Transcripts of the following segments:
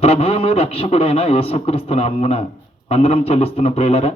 ప్రభువును రక్షకుడైన యేసుక్రీస్తు నామమున వందనం చెల్లిస్తున్న ప్రియులరా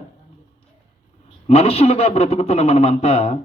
మనుషులుగా బ్రతుకుతున్న మనమంతా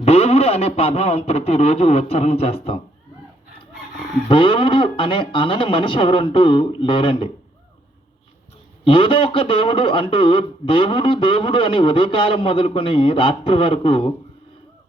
దేవుడు అనే పదం ప్రతిరోజు ఉచ్చారణ చేస్తాం. దేవుడు అనే అనని మనిషి ఎవరంటూ లేరండి. ఏదో ఒక దేవుడు అంటూ దేవుడు దేవుడు అని ఉదయకాలం మొదలుకొని రాత్రి వరకు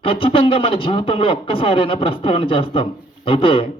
ఖచ్చితంగా మన జీవితంలో ఒక్కసారైనా ప్రస్తావన చేస్తాం. అయితే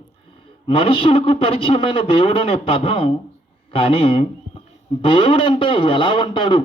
మనుషులకు పరిచయమైన దేవుడు అనే పదం కానీ దేవుడు అంటే ఎలా ఉంటాడు?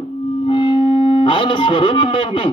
ఆయన స్వరూపం ఏంటి?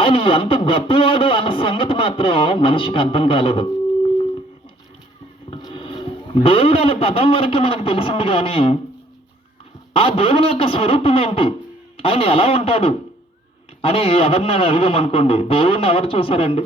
ఆయన ఎంత గొప్పవాడు అన్న సంగతి మాత్రం మనిషికి అర్థం కాలేదు. దేవుడు అనే పదం వరకు మనకు తెలిసింది కానీ ఆ దేవుని యొక్క స్వరూపం ఏంటి? ఆయన ఎలా ఉంటాడు? అని ఎవరినైనా అడిగామనుకోండి దేవుడిని ఎవరు చూశారండి?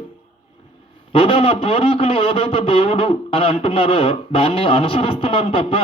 ఏదో మా పూర్వీకులు ఏదైతే దేవుడు అని అంటున్నారో దాన్ని అనుసరిస్తున్నాం తప్ప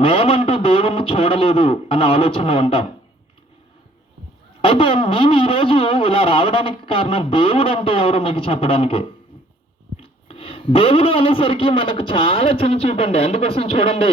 మేమంటూ దేవుణ్ణి చూడలేదు అన్న ఆలోచనలో ఉంటాం. అయితే మేము ఈరోజు ఇలా రావడానికి కారణం దేవుడు అంటే ఎవరో మీకు చెప్పడానికే? దేవుడు అనేసరికి మనకు చాలా చిన్న చూపండి అందుకోసం చూడండి.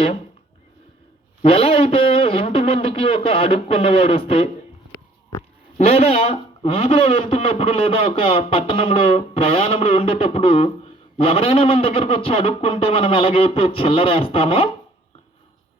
ఎలా అయితే ఇంటి ముందుకి ఒక అడుక్కున్నవాడు వస్తే లేదా వీధిలో వెళ్తున్నప్పుడు లేదా ఒక పట్టణంలో ప్రయాణంలో ఉండేటప్పుడు ఎవరైనా మన దగ్గరకు వచ్చి అడుక్కుంటే మనం ఎలాగైతే చిల్లరేస్తామో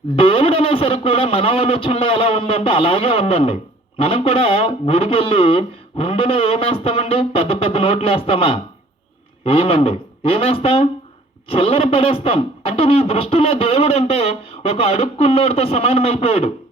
దేవుడు అనేసరికి కూడా మన ఆలోచనలో ఎలా ఉందంటే అలాగే ఉందండి. మనం కూడా గుడికి వెళ్ళి హుండీలో ఏమేస్తామండి? పెద్ద పెద్ద నోట్లు వేస్తామా? ఏమండి? ఏమేస్తాం? చిల్లర పడేస్తాం. అంటే నీ దృష్టిలో దేవుడు అంటే ఒక అడుక్కున్నోడితో సమానమైపోయాడు.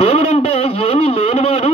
దేవుడంటే ఏమీ లేనివాడు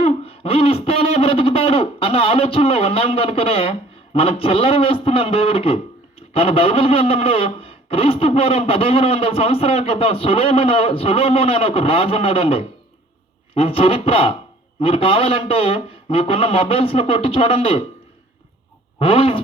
నేను ఇస్తేనే బ్రతుకుతాడు అన్న ఆలోచనలో ఉన్నాం కనుకనే మనం చిల్లర వేస్తున్నాం దేవుడికి. కానీ బైబిల్ గ్రంథంలో క్రీస్తు పూర్వం పదిహేను వందల సంవత్సరాల క్రితం సులోమన్ సులోమోన్ అనే ఒక రాజు ఉన్నాడండి. ఇది చరిత్ర. మీరు కావాలంటే మీకున్న మొబైల్స్లో కొట్టి చూడండి. హూ ఇస్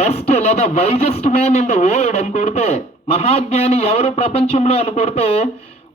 బెస్ట్ లేదా wisest man in the world అని కొడితే మహాజ్ఞాని ఎవరు ప్రపంచంలో అని కొడితే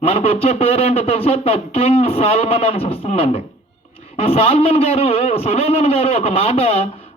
మనకు వచ్చే పేరేంటో తెలిసే? ద కింగ్ సాల్మన్ అని వస్తుందండి. ఈ సాల్మన్ గారు సులేమన్ గారు ఒక మాట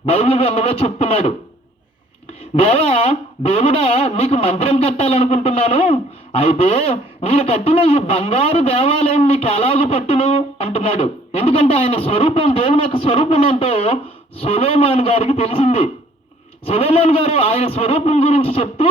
బైబిల్ గ్రంథంలో చెప్తున్నాడు. దేవా దేవుడా నీకు మందిరం కట్టాలనుకుంటున్నాను. అయితే నేను కట్టిన ఈ బంగారు దేవాలయం నీకు ఎలాగ పట్టును అంటున్నాడు. ఎందుకంటే ఆయన స్వరూపం దేవుని యొక్క స్వరూపం ఏంటో సులేమాన్ గారికి తెలిసింది. సులేమాన్ గారు ఆయన స్వరూపం గురించి చెప్తూ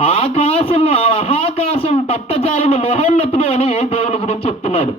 ఆకాశం ఆ మహాకాశం పట్టజాలిన మహోన్నతుడు అని దేవుని గురించి చెప్తున్నాడు.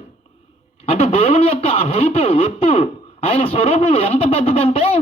అంటే దేవుని యొక్క హైట్ ఎత్తు ఆయన స్వరూపం ఎంత పెద్దదంటే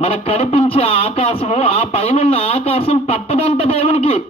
మనకు కనిపించే ఆకాశము ఆ పైన ఆకాశం పట్టదంట దేవునికి.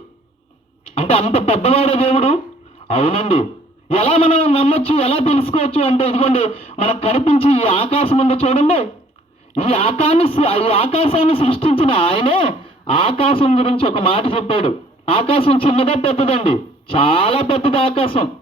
అంటే అంత పెద్దవాడే దేవుడు? అవునండి. ఎలా మనం నమ్మొచ్చు ఎలా తెలుసుకోవచ్చు అంటే ఇదిగోండి మనకు కనిపించి ఈ ఆకాశం ఉందో చూడండి. ఈ ఆకాన్ని ఈ ఆకాశాన్ని సృష్టించిన ఆయనే ఆకాశం గురించి ఒక మాట చెప్పాడు. ఆకాశం చిన్నదా పెద్దదండి. చాలా పెద్దది ఆకాశం.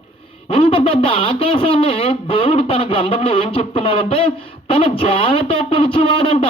ఇంత పెద్ద ఆకాశాన్ని దేవుడు తన గ్రంథంలో ఏం చెప్తున్నాడంటే తన జానతో కొలిచేవాడంట.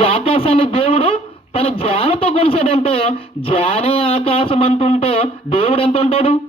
ఈ ఆకాశాన్ని దేవుడు తన జానతో కొలిచాడంటే జానే ఆకాశం అంటుంటే దేవుడు ఎంత ఉంటాడు?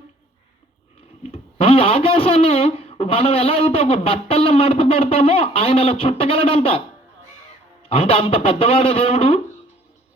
ఈ ఆకాశాన్ని మనం ఎలా అయితే ఒక బట్టల్లో మడత పెడతామో ఆయన అలా చుట్టగలడంట. అంటే అంత పెద్దవాడే దేవుడు.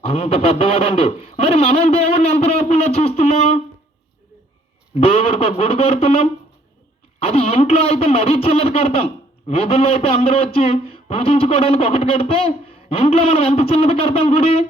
అంత పెద్దవాడండి. మరి మనం దేవుడిని ఎంత రూపంలో చూస్తున్నాం? దేవుడికి ఒక గుడి కడుతున్నాం. అది ఇంట్లో అయితే మరీ చిన్నది కడతాం. వీధుల్లో అయితే అందరూ వచ్చి పూజించుకోవడానికి ఒకటి కడితే ఇంట్లో మనం ఎంత చిన్నది కడతాం గుడి?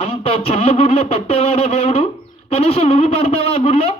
అంత చిన్న గుడిలో పెట్టేవాడే దేవుడు. కనీసం నువ్వు పడతావా ఆ గుడిలో?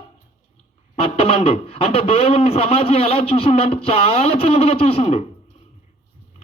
పట్టమండి. అంటే దేవుణ్ణి సమాజం ఎలా చూసిందంటే చాలా చిన్నదిగా చూసింది.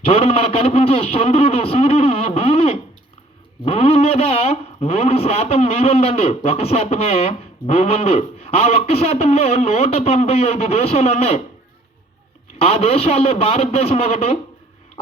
చూడండి మనకు కనిపించే చంద్రుడు సూర్యుడు ఈ భూమి భూమి మీద మూడు శాతం నీరుందండి. ఒక శాతమే భూమి ఉంది ఆ ఒక్క శాతంలో నూట తొంభై ఐదు దేశాలు ఉన్నాయి. ఆ దేశాల్లో భారతదేశం ఒకటి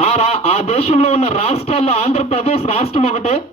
ఆ రా ఆ దేశంలో ఉన్న రాష్ట్రాల్లో ఆంధ్రప్రదేశ్ రాష్ట్రం ఒకటే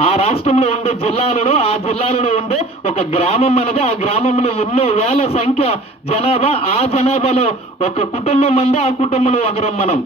ఆ రాష్ట్రంలో ఉండే జిల్లాలలో ఆ జిల్లాలలో ఉండే ఒక గ్రామం అనేది ఆ గ్రామంలో ఎన్నో వేల సంఖ్య జనాభా ఆ జనాభాలో ఒక కుటుంబం మంది ఆ కుటుంబంలో ఒకరం మనం.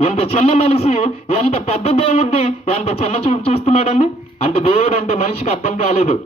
ఇంత చిన్న మనిషి ఎంత పెద్ద దేవుడిని ఎంత చిన్న చూపు చూస్తున్నాడండి? అంటే దేవుడు అంటే మనిషికి అర్థం కాలేదు.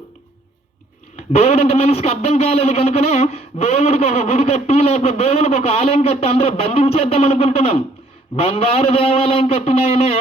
దేవుడు అంటే మనిషికి అర్థం కాలేదు కనుకనే దేవుడికి ఒక గుడి కట్టి లేకపోతే దేవుడికి ఒక ఆలయం కట్టి అందరూ బంధించేద్దాం అనుకుంటున్నాం. బంగారు దేవాలయం కట్టిన ఆయనే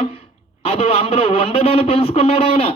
అది అందరూ ఉండదని తెలుసుకున్నాడు ఆయన.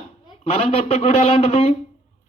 మనం కట్టే గుడి ఎలాంటిది?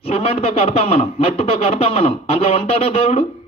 సిమెంట్తో కడతాం మనం మట్టితో కడతాం మనం. అందులో ఉంటాడా దేవుడు?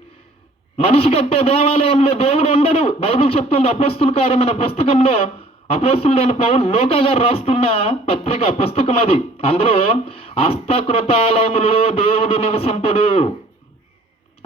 మనిషి కట్టే దేవాలయంలో దేవుడు ఉండడు. బైబిల్ చెప్తుంది అపోస్తుల కార్యం అనే పుస్తకంలో అపోస్తులైన పౌన్ లోకా గారు రాస్తున్న పత్రిక పుస్తకం అది. అందులో హస్తకృతాలయములో దేవుడు నివసింపడు.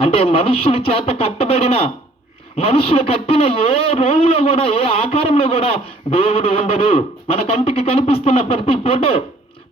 అంటే మనుషుల చేత కట్టబడిన మనుషులు కట్టిన ఏ రూమ్లో కూడా ఏ ఆకారంలో కూడా దేవుడు ఉండడు. మన కంటికి కనిపిస్తున్న ప్రతి ఫోటో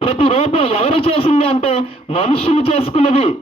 ప్రతి రూపం ఎవరు చేసింది అంటే మనుషులు చేసుకున్నది.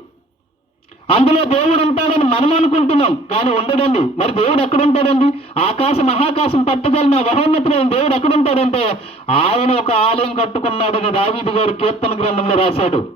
అందులో దేవుడు ఉంటాడని మనం అనుకుంటున్నాం. కానీ ఉండడండి మరి దేవుడు ఎక్కడ ఉంటాడండి ఆకాశం మహాకాశం పట్టగలిగిన మహోన్నతుడైన దేవుడు ఎక్కడ ఉంటాడంటే ఆయన ఒక ఆలయం కట్టుకున్నాడని దావీదు గారు కీర్తన గ్రంథంలో రాశాడు.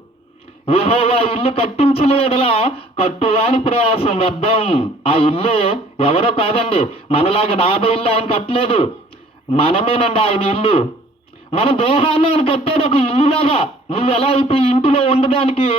యెహోవా ఇల్లు కట్టించిన కట్టువాని ప్రయాసం వ్యర్థం. ఆ ఇల్లే ఎవరో కాదండి. మనలాగా నాభై ఇల్లు ఆయన కట్టలేదు. మనమేనండి ఆయన ఇల్లు. మన దేహాన్ని ఆయన కట్టాడు. ఒక ఇల్లులాగా. నువ్వు ఎలా అయితే ఇంటిలో ఉండడానికి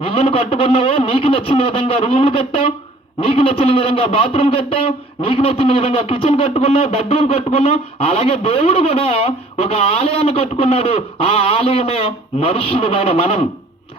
ఇల్లును కట్టుకున్నావో? నీకు నచ్చిన విధంగా రూములు కట్టావు. నీకు నచ్చిన విధంగా బాత్రూమ్ కట్టావు. నీకు నచ్చిన విధంగా కిచెన్ కట్టుకున్నావు బెడ్రూమ్ కట్టుకున్నావు. అలాగే దేవుడు కూడా ఒక ఆలయాన్ని కట్టుకున్నాడు. ఆ ఆలయమే మనుషులమైన మనం.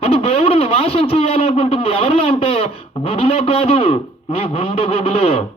అంటే దేవుడు నివాసం చేయాలనుకుంటుంది. ఎవరిలో అంటే గుడిలో కాదు నీ గుండె గుడిలో.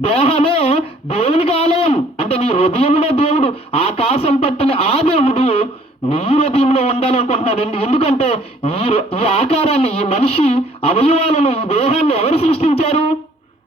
దేహమే దేవునికి ఆలయం. అంటే నీ హృదయంలో దేవుడు ఆకాశం పట్టిన ఆ దేవుడు నీ హృదయంలో ఉండాలనుకుంటున్నాడండి ఎందుకంటే ఈ ఈ ఆకారాన్ని ఈ మనిషి అవయవాలను ఈ దేహాన్ని ఎవరు సృష్టించారు?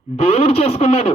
దేవుడు చేసుకున్నాడు.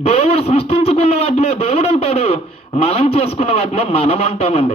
దేవుడు సృష్టించుకున్న వాటిలో దేవుడు అంటాడు మనం చేసుకున్న వాటిలో మనం ఉంటామండి.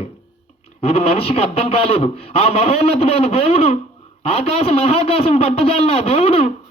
ఇది మనిషికి అర్థం కాలేదు. ఆ మహోన్నతుడైన దేవుడు ఆకాశ మహాకాశం పట్టజాలిన ఆ దేవుడు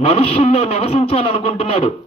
మనుష్యుల్లో నివసించాలనుకుంటున్నాడు.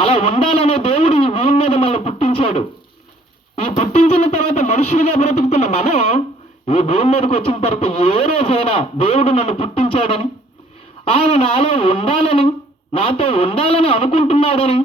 అలా ఉండాలనే దేవుడు ఈ భూమి మీద మనల్ని పుట్టించాడు. ఈ పుట్టించిన తర్వాత మనుషులుగా బ్రతుకుతున్న మనం ఈ భూమి మీదకి వచ్చిన తర్వాత ఏ రోజైనా దేవుడు నన్ను పుట్టించాడని ఆయన నాలో ఉండాలని నాతో ఉండాలని అనుకుంటున్నాడని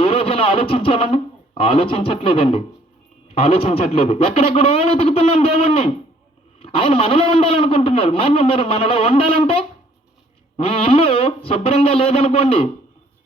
ఏ రోజైనా ఆలోచించామని ఆలోచించట్లేదండి. ఆలోచించట్లేదు. ఎక్కడెక్కడో వెతుకుతున్నాం దేవుణ్ణి. ఆయన మనలో ఉండాలనుకుంటున్నాడు. మరి మరి మనలో ఉండాలంటే మీ ఇల్లు శుభ్రంగా లేదనుకోండి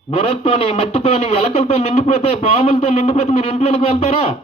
బుర్రతోని మట్టితోని ఎలకలతో నిండిపోతే పాములతో నిండిపోతే మీరు ఇంట్లోకి వెళ్తారా?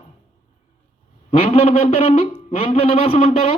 మీ ఇంట్లోనే వెళ్తారండి మీ ఇంట్లో నివాసం ఉంటారా?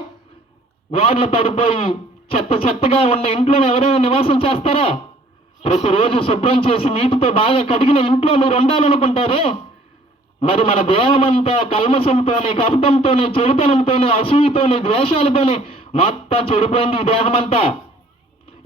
గోడలు పడిపోయి చెత్త చెత్తగా ఉన్న ఇంట్లో ఎవరైనా నివాసం చేస్తారా? ప్రతిరోజు శుభ్రం చేసి నీటితో బాగా కడిగిన ఇంట్లో మీరు ఉండాలనుకుంటారే. మరి మన దేహమంతా కల్మసంతోనే కపటంతోనే చెడుతనంతోనే అసూయతోనే ద్వేషాలతోనే మొత్తం చెడిపోయింది ఈ దేహమంతా.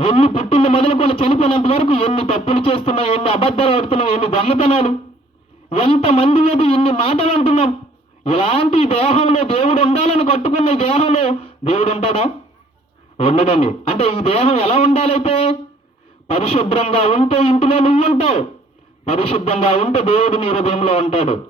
ఎన్ని పుట్టింది మొదలుకొని చనిపోయినంత వరకు ఎన్ని తప్పులు చేస్తున్నాం ఎన్ని అబద్ధాలు ఆడుతున్నాం ఎన్ని దొంగతనాలు ఎంతమంది మీద ఇన్ని మాటలు అంటున్నాం. ఇలాంటి దేహంలో దేవుడు ఉండాలని కట్టుకున్న ఈ దేహంలో దేవుడు ఉంటాడా? ఉండడండి. అంటే ఈ దేహం ఎలా ఉండాలైతే పరిశుభ్రంగా ఉంటే ఇంటిలో నువ్వు ఉంటావు. పరిశుద్ధంగా ఉంటే దేవుడు నీ హృదయంలో ఉంటాడు.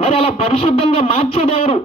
మరి అలా పరిశుద్ధంగా మార్చేదెవరు?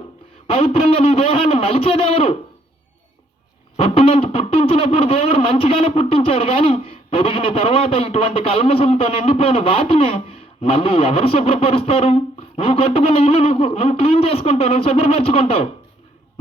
పవిత్రంగా నీ దేహాన్ని మలిచేదెవరు? పుట్టిన పుట్టించినప్పుడు దేవుడు మంచిగానే పుట్టించాడు. కానీ పెరిగిన తర్వాత ఇటువంటి కల్మసంతో నిండిపోయిన వాటిని మళ్ళీ ఎవరు శుభ్రపరుస్తారు? నువ్వు కట్టుకున్న ఇల్లు నువ్వు నువ్వు క్లీన్ చేసుకుంటావు నువ్వు శుభ్రపరచుకుంటావు.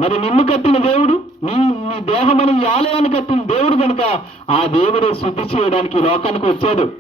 మరి నిన్ను కట్టిన దేవుడు నీ నీ దేహం అని ఈ ఆలయాన్ని కట్టిన దేవుడు కనుక ఆ దేవుడు శుద్ధి చేయడానికి లోకానికి వచ్చాడు.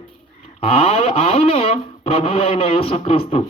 ఆ- ఆయనే ప్రభు అయిన యేసుక్రీస్తు.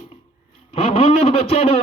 ఈ భూమి మీదకి వచ్చాడు.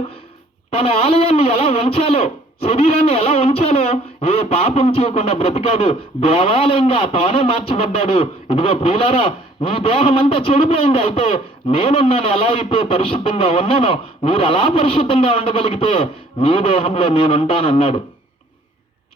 తన ఆలయాన్ని ఎలా ఉంచాలో శరీరాన్ని ఎలా ఉంచాలో ఏ పాపం చేయకుండా బ్రతికాడు. దేవాలయంగా తానే మార్చబడ్డాడు. ఇదిగో ప్రియులారా మీ దేహం అంతా చెడిపోయింది. అయితే నేనున్నాను ఎలా అయితే పరిశుద్ధంగా ఉన్నానో మీరు అలా పరిశుద్ధంగా ఉండగలిగితే మీ దేహంలో నేనుంటానన్నాడు.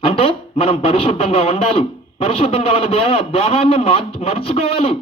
అంటే మనం పరిశుద్ధంగా ఉండాలి. పరిశుద్ధంగా మన దేహ దేహాన్ని మర్చుకోవాలి.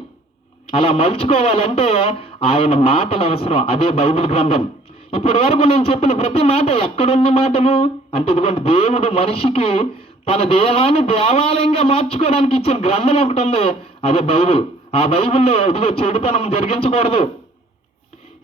అలా మలుచుకోవాలంటే ఆయన మాటలు అవసరం. అదే బైబిల్ గ్రంథం. ఇప్పటి వరకు నేను చెప్పిన ప్రతి మాట ఎక్కడున్న మాటలు? అంటే ఇదిగోండి దేవుడు మనిషికి తన దేహాన్ని దేవాలయంగా మార్చుకోవడానికి ఇచ్చిన గ్రంథం ఒకటి ఉంది. అదే బైబుల్. ఆ బైబిల్లో ఇదిగో చెడుతనం జరిగించకూడదు.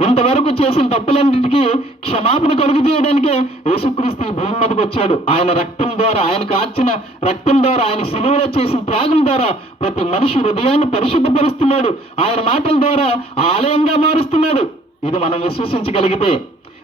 ఇంతవరకు చేసిన తప్పులన్నిటికీ క్షమాపణ కలుగు చేయడానికే యేసుక్రీస్తు ఈ భూమి మీదకి వచ్చాడు. ఆయన రక్తం ద్వారా ఆయన కార్చిన రక్తం ద్వారా ఆయన సిలువలో చేసిన త్యాగం ద్వారా ప్రతి మనిషి హృదయాన్ని పరిశుద్ధపరుస్తున్నాడు. ఆయన మాటల ద్వారా ఆలయంగా మారుస్తున్నాడు. ఇది మనం విశ్వసించగలిగితే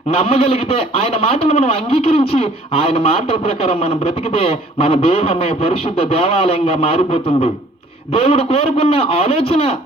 నమ్మగలిగితే ఆయన మాటలు మనం అంగీకరించి ఆయన మాటల ప్రకారం మనం బ్రతికితే మన దేహమే పరిశుద్ధ దేవాలయంగా మారిపోతుంది. దేవుడు కోరుకున్న ఆలోచన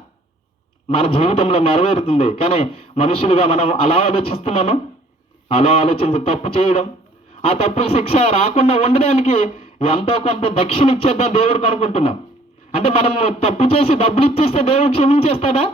మన జీవితంలో నెరవేరుతుంది. కానీ మనుషులుగా మనం అలా ఆలోచిస్తున్నాము? అలా ఆలోచించి తప్పు చేయడం ఆ తప్పు శిక్ష రాకుండా ఉండడానికి ఎంతో కొంత దక్షిణ ఇచ్చేద్దాం దేవుడికి అనుకుంటున్నాం. అంటే మనం తప్పు చేసి డబ్బులు ఇచ్చేస్తే దేవుడు క్షమించేస్తాడా?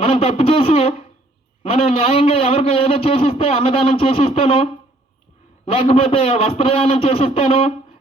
మనం తప్పు చేసి మనం న్యాయంగా ఎవరికి ఏదో చేసిస్తే అన్నదానం చేసిస్తాను లేకపోతే వస్త్రదానం చేసిస్తాను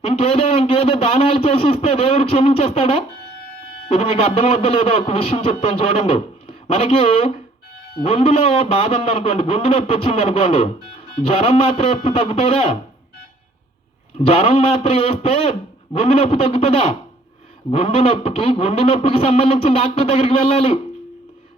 ఇంకేదో ఇంకేదో దానాలు చేసిస్తే దేవుడు క్షమించేస్తాడా? ఇది మీకు అర్థమవుద్దో లేదో ఒక విషయం చెప్తాను చూడండి. మనకి గుండెలో బాధ ఉందనుకోండి గుండె నొప్పి వచ్చింది అనుకోండి జ్వరం మాత్రం వేస్తే తగ్గుతుందా? జ్వరం మాత్రం వేస్తే గుండె నొప్పి తగ్గుతుందా? గుండె నొప్పికి గుండె నొప్పికి సంబంధించిన డాక్టర్ దగ్గరికి వెళ్ళాలి.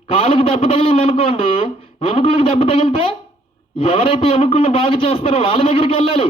కాలుకి దెబ్బ తగిలింది అనుకోండి ఎముకలకు దెబ్బ తగిలితే ఎవరైతే ఎముకలను బాగు చేస్తారో వాళ్ళ దగ్గరికి వెళ్ళాలి.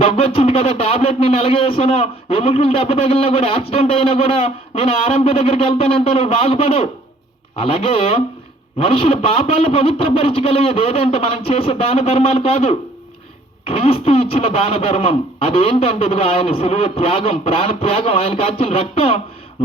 దగ్గు వచ్చింది కదా టాబ్లెట్ నేను ఎలాగే వేసాను ఎముకలు దెబ్బ తగిలినా కూడా యాక్సిడెంట్ అయినా కూడా నేను ఆర్ఎంపీ దగ్గరికి వెళ్తానంటే నువ్వు బాగుపడవు అలాగే మనుషుల పాపాలను పవిత్రపరచగలిగేది ఏదంటే మనం చేసే దాన ధర్మాలు కాదు. క్రీస్తు ఇచ్చిన దాన ధర్మం. అదేంటంటే ఇదిగో ఆయన సిలువ త్యాగం ప్రాణ త్యాగం ఆయన కాచిన రక్తం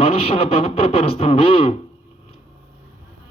మనుషులను పవిత్రపరుస్తుంది.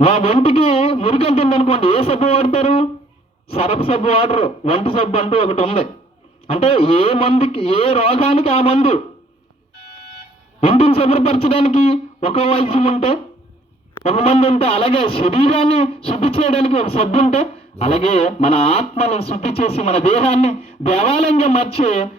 మా ఒంటికి మురికంటుంది అనుకోండి. ఏ సబ్బు వాడతారు? సరఫ సబ్బు వాడరు. వంటి సబ్బు అంటూ ఒకటి ఉంది. అంటే ఏ మందుకి ఏ రోగానికి ఆ మందు? ఇంటిని శుభ్రపరచడానికి ఒక వైద్యం ఉంటే ఒక మంది ఉంటే అలాగే శరీరాన్ని శుద్ధి చేయడానికి ఒక సబ్బు ఉంటే అలాగే మన ఆత్మను శుద్ధి చేసి మన దేహాన్ని దేవాలయంగా మార్చే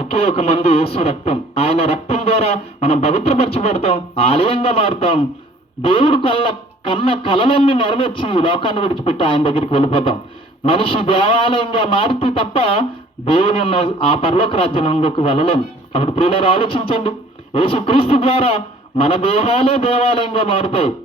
ఒకే ఒక మందు యేసు రక్తం. ఆయన రక్తం ద్వారా మనం పవిత్రపరచబడతాం ఆలయంగా మారుతాం. దేవుడు కళ్ళ కన్న కలలన్నీ నెరవేర్చి లోకాన్ని విడిచిపెట్టి ఆయన దగ్గరికి వెళ్ళిపోతాం. మనిషి దేవాలయంగా మారితే తప్ప దేవుని ఉన్న ఆ పరలోక రాజ్యంలోకి వెళ్ళలేము కాబట్టి ప్రియులారు ఆలోచించండి. యేసుక్రీస్తు ద్వారా మన దేహాలే దేవాలయంగా మారుతాయి.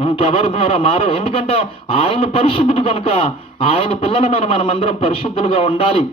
ఇంకెవరి ద్వారా మారవు? ఎందుకంటే ఆయన పరిశుద్ధుడు కనుక ఆయన పిల్లలమైన మనమందరం పరిశుద్ధులుగా ఉండాలి.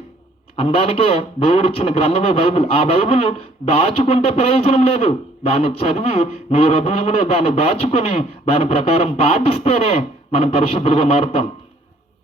అందానికే దేవుడిచ్చిన గ్రంథమే బైబుల్. ఆ బైబుల్ దాచుకుంటే ప్రయోజనం లేదు. దాన్ని చదివి నీ హృదయంలో దాన్ని దాచుకుని దాని ప్రకారం పాటిస్తేనే మనం పరిశుద్ధులుగా మారుతాం.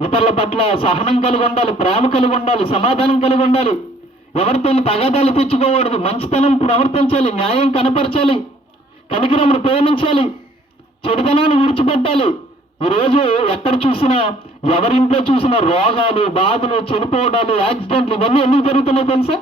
ఇతరుల పట్ల సహనం కలిగి ఉండాలి ప్రేమ కలిగి ఉండాలి సమాధానం కలిగి ఉండాలి. ఎవరితో తగాదాలు తెచ్చుకోకూడదు మంచితనం ప్రవర్తించాలి న్యాయం కనపరచాలి కనికరమును ప్రేమించాలి చెడుతనాన్ని విడిచిపెట్టాలి. ఈరోజు ఎక్కడ చూసినా ఎవరింట్లో చూసినా రోగాలు బాధలు చనిపోవడాలు యాక్సిడెంట్లు ఇవన్నీ ఎందుకు జరుగుతున్నాయి తెలుసా?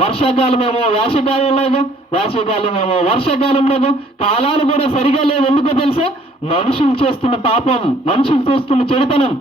వర్షాకాలమేమో వేసవికాలంలాగా వేసవికాలమేమో వర్షాకాలంలాగా కాలాలు కూడా సరిగా లేవు ఎందుకో తెలుసా? మనుషులు చేస్తున్న పాపం మనుషులు చేస్తున్న చెడుతనం.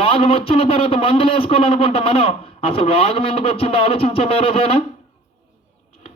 రోగం వచ్చిన తర్వాత మందులు వేసుకోవాలనుకుంటాం మనం అసలు రోగం ఎందుకు వచ్చిందో ఆలోచించండి ఏ రోజైనా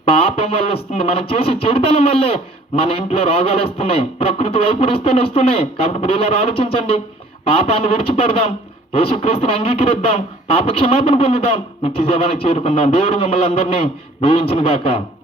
పాపం వల్ల వస్తుంది. మనం చేసే చెడుతనం వల్లే మన ఇంట్లో రోగాలు వస్తున్నాయి ప్రకృతి వైపరీస్తూనే వస్తున్నాయి. కాబట్టి ఇప్పుడు ఇలా ఆలోచించండి. పాపాన్ని విడిచిపెడదాం. యేసుక్రీస్తుని అంగీకరిద్దాం. పాప క్షమాపణ పొందుదాం. నిత్య జీవానికి చేరుకుందాం. దేవుడు మిమ్మల్ని అందరినీ దీవించిన గాక